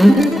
Mm-hmm.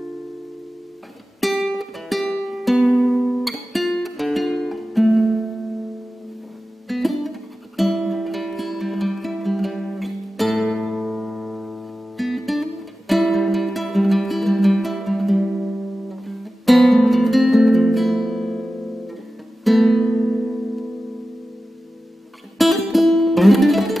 Thank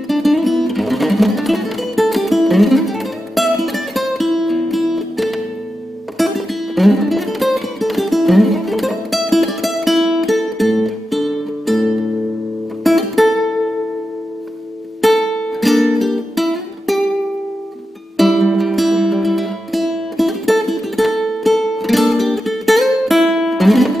Mm-hmm.